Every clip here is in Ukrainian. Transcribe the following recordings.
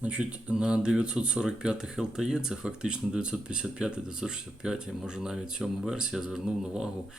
Значить, на 945 LTE, це фактично 955, 965, і може навіть 7 версія, звернув на увагу,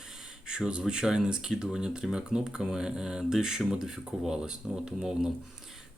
що звичайне скидування трьома кнопками е, дещо модифікувалось. Ну, от, умовно,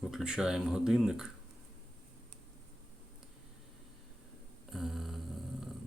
виключаємо годинник. Е,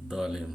Далі е,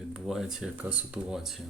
відбувається яка ситуація.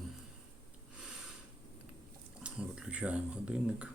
Виключаємо годинник.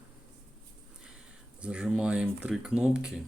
Зажимаємо три кнопки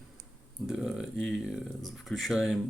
і включаємо,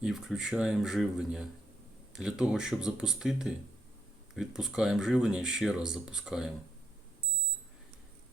і включаємо живлення. Для того, щоб запустити, відпускаємо живлення і ще раз запускаємо.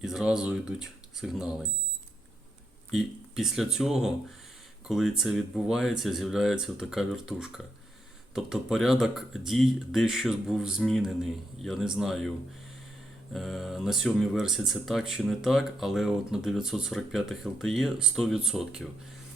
І зразу йдуть сигнали. І після цього, коли це відбувається, з'являється така вертушка. Тобто порядок дій дещо був змінений. Я не знаю. На сьомій версії це так чи не так, але от на 945 LTE 100%.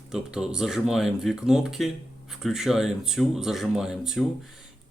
Тобто зажимаємо дві кнопки, включаємо цю, зажимаємо цю,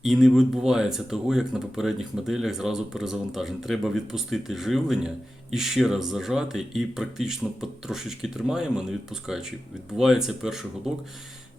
і не відбувається того, як на попередніх моделях зразу перезавантажень. Треба відпустити живлення і ще раз зажати, і практично трошечки тримаємо, не відпускаючи. Відбувається перший гудок,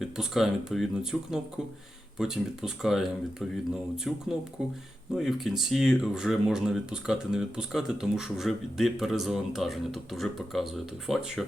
відпускаємо відповідно цю кнопку, потім відпускаємо відповідно цю кнопку. Ну і в кінці вже можна відпускати, не відпускати, тому що вже йде перезавантаження, тобто вже показує той факт, що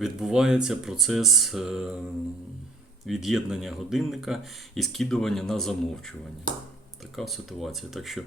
відбувається процес е, від'єднання годинника і скидування на замовчування. Така ситуація. Так що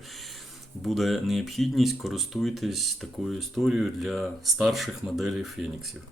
буде необхідність, користуйтесь такою історією для старших моделей Феніксів.